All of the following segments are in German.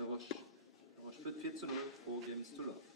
Der Roche. Der Roche führt 4 zu 0, 4 Games to Love.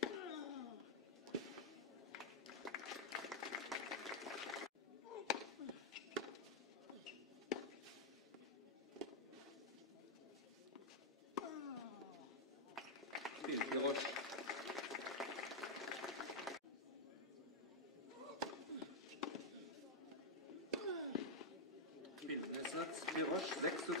Mirosch 6 zu 2.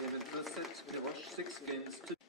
David Verset, Mirosch 6 games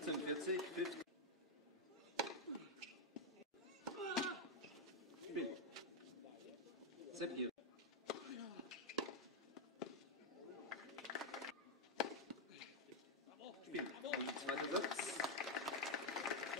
1540 hilft. Spiel.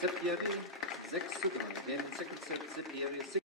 Seppieri 6 zu 3. Then second set, Seppieri 6.